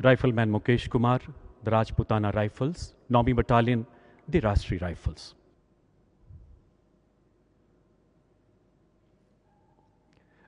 Rifleman Mukesh Kumar, the Rajputana Rifles, Nomi Battalion, the Rashtriya Rifles.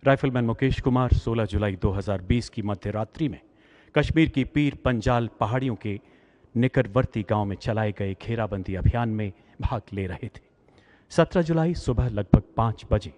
Rifleman Mukesh Kumar 16 जुलाई 2020 की मध्य रात्रि में कश्मीर की पीर पंजाल पहाड़ियों के निकटवर्ती गाँव में चलाए गए घेराबंदी अभियान में भाग ले रहे थे 17 जुलाई सुबह लगभग पाँच बजे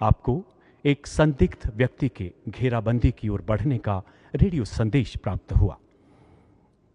आपको एक संदिग्ध व्यक्ति के घेराबंदी की ओर बढ़ने का रेडियो संदेश प्राप्त हुआ।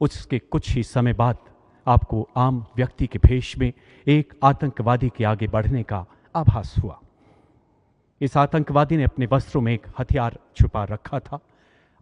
उसके कुछ ही समय बाद आपको आम व्यक्ति के भेष में एक आतंकवादी के आगे बढ़ने का आभास हुआ। इस आतंकवादी ने अपने वस्त्रों में एक हथियार छुपा रखा था।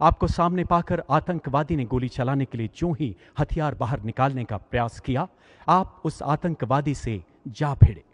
आपको सामने पाकर आतंकवादी ने गोली चलाने के लिए जो ही हथियार बाहर निकालने का प्रयास किया, आप उस आतंकवादी से जा भिड़े।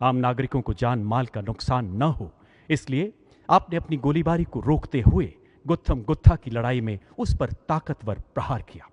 आम नागरिकों को जान माल का नुकसान न हो इसलिए आपने अपनी गोलीबारी को रोकते हुए गुत्थम गुत्था की लड़ाई में उस पर ताकतवर प्रहार किया।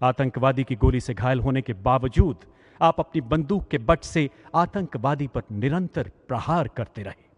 आतंकवादी की गोली से घायल होने के बावजूद आप अपनी बंदूक के बट से आतंकवादी पर निरंतर प्रहार करते रहे।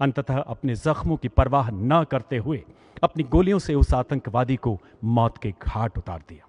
अंततः अपने जख्मों की परवाह न करते हुए अपनी गोलियों से उस आतंकवादी को मौत के घाट उतार दिया।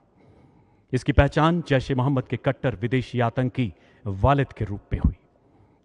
इसकी पहचान जैश मोहम्मद के कट्टर विदेशी आतंकी वालिद के रूप में हुई।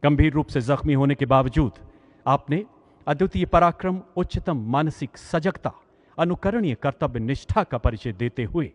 गंभीर रूप से जख्मी होने के बावजूद आपने अद्वितीय पराक्रम, उच्चतम मानसिक सजगता, अनुकरणीय कर्तव्य निष्ठा का परिचय देते हुए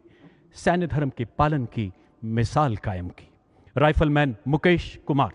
सैन्य धर्म के पालन की मिसाल कायम की। राइफलमैन मुकेश कुमार।